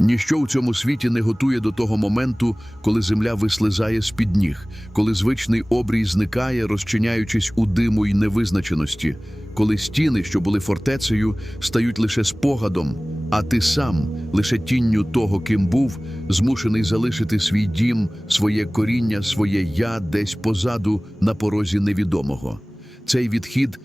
Ніщо у цьому світі не готує до того моменту, коли земля вислизає з-під ніг, коли звичний обрій зникає, розчиняючись у диму й невизначеності, коли стіни, що були фортецею, стають лише спогадом, а ти сам, лише тінню того, ким був, змушений залишити свій дім, своє коріння, своє я десь позаду на порозі невідомого. Цей відхід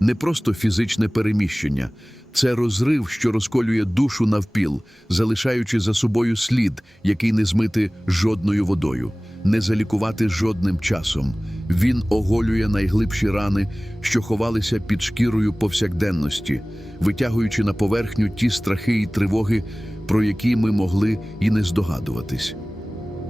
не просто фізичне переміщення, це розрив, що розколює душу навпіл, залишаючи за собою слід, який не змити жодною водою, не залікувати жодним часом. Він оголює найглибші рани, що ховалися під шкірою повсякденності, витягуючи на поверхню ті страхи і тривоги, про які ми могли і не здогадуватись.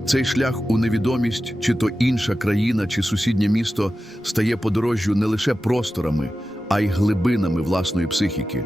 Цей шлях у невідомість, чи то інша країна, чи сусіднє місто стає подорожжю не лише просторами, а й глибинами власної психіки.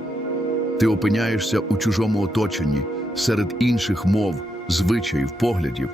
Ти опиняєшся у чужому оточенні, серед інших мов, звичаїв, поглядів,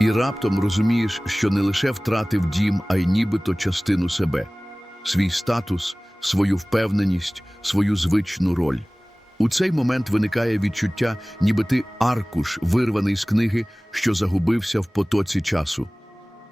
і раптом розумієш, що не лише втратив дім, а й нібито частину себе, свій статус, свою впевненість, свою звичну роль. У цей момент виникає відчуття, ніби ти аркуш, вирваний з книги, що загубився в потоці часу.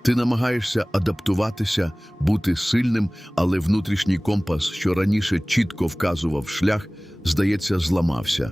Ти намагаєшся адаптуватися, бути сильним, але внутрішній компас, що раніше чітко вказував шлях, здається, зламався.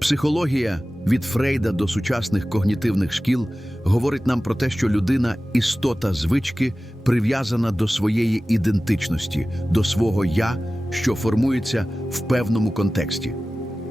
Психологія від Фрейда до сучасних когнітивних шкіл говорить нам про те, що людина істота звички прив'язана до своєї ідентичності, до свого я, що формується в певному контексті.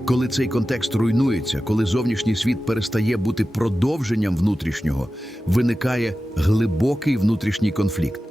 Коли цей контекст руйнується, коли зовнішній світ перестає бути продовженням внутрішнього, виникає глибокий внутрішній конфлікт.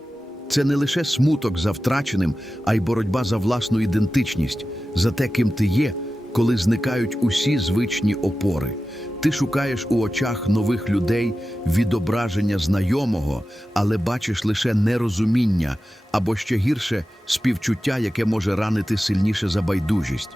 Це не лише смуток за втраченим, а й боротьба за власну ідентичність, за те, ким ти є, коли зникають усі звичні опори. Ти шукаєш у очах нових людей відображення знайомого, але бачиш лише нерозуміння або ще гірше співчуття, яке може ранити сильніше за байдужість.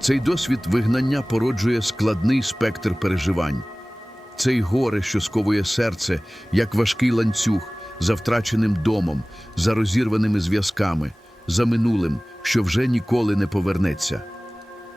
Цей досвід вигнання породжує складний спектр переживань. Цей горе, що сковує серце, як важкий ланцюг, за втраченим домом, за розірваними зв'язками, за минулим, що вже ніколи не повернеться.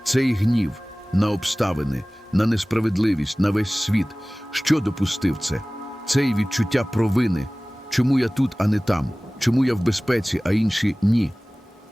Цей гнів на обставини, на несправедливість, на весь світ. Що допустив це? Цей відчуття провини. Чому я тут, а не там? Чому я в безпеці, а інші ні?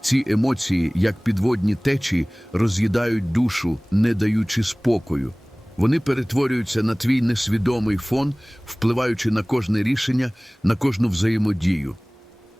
Ці емоції, як підводні течії, роз'їдають душу, не даючи спокою. Вони перетворюються на твій несвідомий фон, впливаючи на кожне рішення, на кожну взаємодію.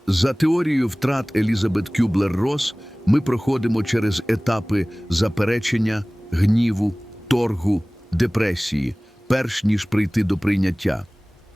За теорією втрат Елізабет Кюблер-Росс ми проходимо через етапи заперечення, гніву, торгу, депресії, перш ніж прийти до прийняття.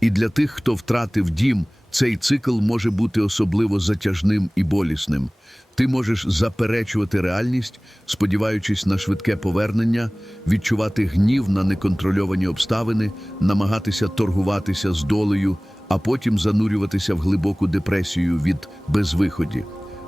І для тих, хто втратив дім, цей цикл може бути особливо затяжним і болісним. Ти можеш заперечувати реальність, сподіваючись на швидке повернення, відчувати гнів на неконтрольовані обставини, намагатися торгуватися з долею, а потім занурюватися в глибоку депресію від безвиході.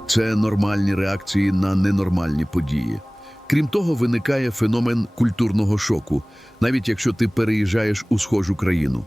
Це нормальні реакції на ненормальні події. Крім того, виникає феномен культурного шоку, навіть якщо ти переїжджаєш у схожу країну.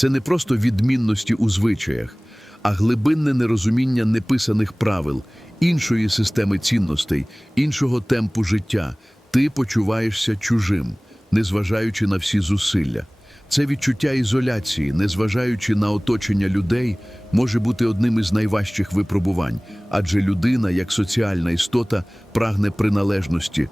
Це не просто відмінності у звичаях, а глибинне нерозуміння неписаних правил, іншої системи цінностей, іншого темпу життя. Ти почуваєшся чужим, незважаючи на всі зусилля. Це відчуття ізоляції, незважаючи на оточення людей, може бути одним із найважчих випробувань, адже людина, як соціальна істота, прагне приналежності,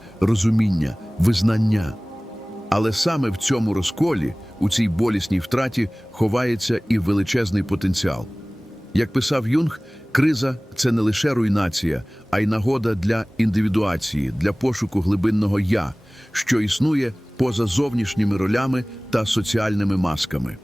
розуміння, визнання. Але саме в цьому розколі, у цій болісній втраті, ховається і величезний потенціал. Як писав Юнг, криза це не лише руйнація, а й нагода для індивідуації, для пошуку глибинного я, що існує поза зовнішніми ролями та соціальними масками.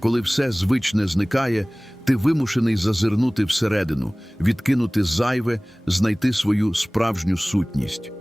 Коли все звичне зникає, ти вимушений зазирнути всередину, відкинути зайве, знайти свою справжню сутність.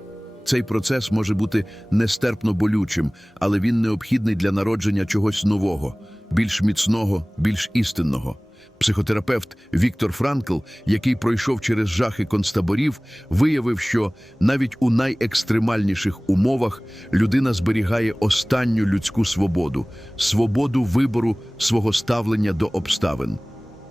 Цей процес може бути нестерпно болючим, але він необхідний для народження чогось нового, більш міцного, більш істинного. Психотерапевт Віктор Франкл, який пройшов через жахи концтаборів, виявив, що навіть у найекстремальніших умовах людина зберігає останню людську свободу свободу вибору свого ставлення до обставин.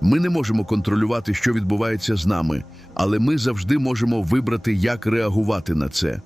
Ми не можемо контролювати, що відбувається з нами, але ми завжди можемо вибрати, як реагувати на це.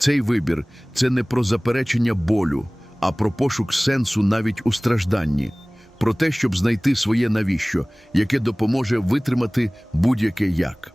Цей вибір це не про заперечення болю, а про пошук сенсу навіть у стражданні, про те, щоб знайти своє навіщо, яке допоможе витримати будь-яке як.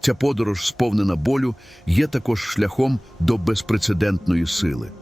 Ця подорож, сповнена болю, є також шляхом до безпрецедентної сили.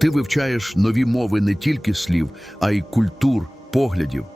Ти вивчаєш нові мови не тільки слів, а й культур, поглядів.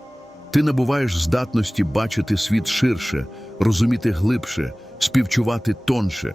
Ти набуваєш здатності бачити світ ширше, розуміти глибше, співчувати тонше.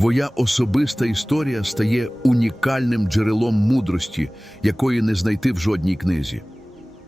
Твоя особиста історія стає унікальним джерелом мудрості, якої не знайти в жодній книзі.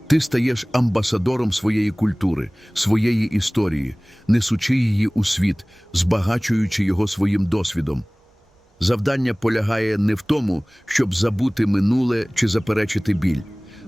Ти стаєш амбасадором своєї культури, своєї історії, несучи її у світ, збагачуючи його своїм досвідом. Завдання полягає не в тому, щоб забути минуле чи заперечити біль.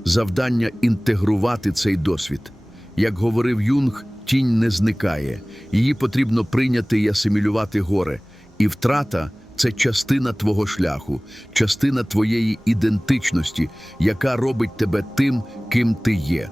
Завдання інтегрувати цей досвід. Як говорив Юнг, тінь не зникає. Її потрібно прийняти і асимілювати горе. І втрата це частина твого шляху, частина твоєї ідентичності, яка робить тебе тим, ким ти є.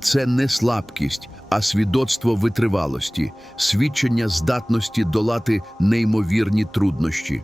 Це не слабкість, а свідоцтво витривалості, свідчення здатності долати неймовірні труднощі.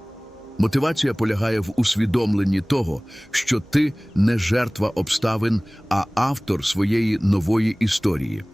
Мотивація полягає в усвідомленні того, що ти не жертва обставин, а автор своєї нової історії.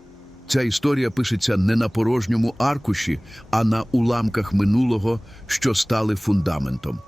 Ця історія пишеться не на порожньому аркуші, а на уламках минулого, що стали фундаментом.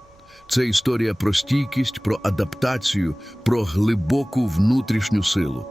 Це історія про стійкість, про адаптацію, про глибоку внутрішню силу.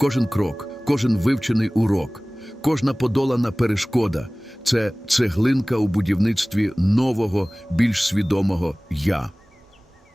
Кожен крок, кожен вивчений урок, кожна подолана перешкода це цеглинка у будівництві нового, більш свідомого я.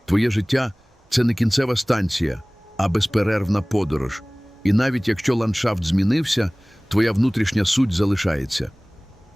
Твоє життя це не кінцева станція, а безперервна подорож. І навіть якщо ландшафт змінився, твоя внутрішня суть залишається.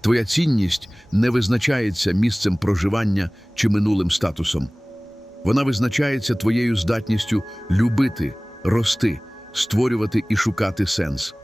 Твоя цінність не визначається місцем проживання чи минулим статусом. Вона визначається твоєю здатністю любити, рости, створювати і шукати сенс.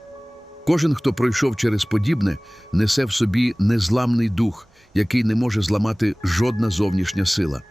Кожен, хто пройшов через подібне, несе в собі незламний дух, який не може зламати жодна зовнішня сила.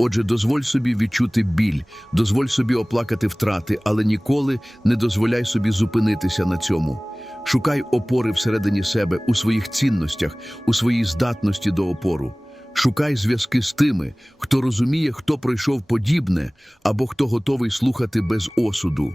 Отже, дозволь собі відчути біль, дозволь собі оплакати втрати, але ніколи не дозволяй собі зупинитися на цьому. Шукай опори всередині себе у своїх цінностях, у своїй здатності до опору. Шукай зв'язки з тими, хто розуміє, хто пройшов подібне, або хто готовий слухати без осуду.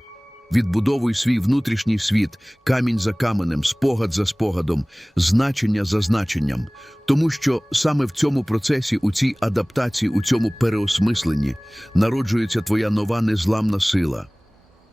Відбудовуй свій внутрішній світ, камінь за каменем, спогад за спогадом, значення за значенням. Тому що саме в цьому процесі, у цій адаптації, у цьому переосмисленні народжується твоя нова незламна сила.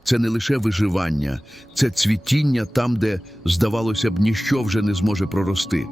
Це не лише виживання, це цвітіння там, де, здавалося б, ніщо вже не зможе прорости.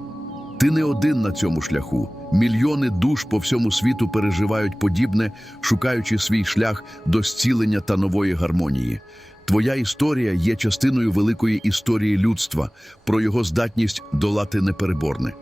Ти не один на цьому шляху. Мільйони душ по всьому світу переживають подібне, шукаючи свій шлях до зцілення та нової гармонії. Твоя історія є частиною великої історії людства про його здатність долати непереборне.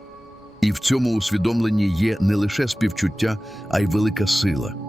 І в цьому усвідомленні є не лише співчуття, а й велика сила.